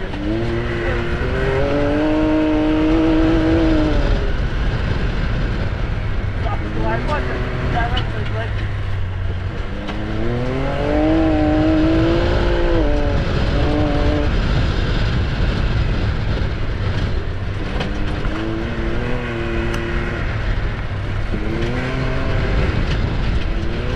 Música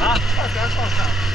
Ah, tá, tá, tá.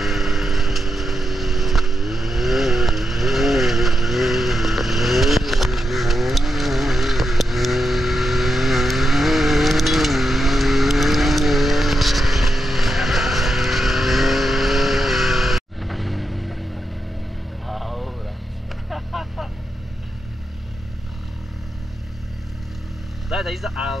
Da iza... Al...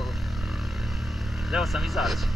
Trebao sam izaći.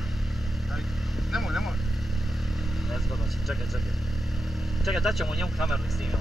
Nemoj, nemoj. Nezgodno će, čekaj, čekaj. Čekaj, daćemo njemu kameru nek snimimo.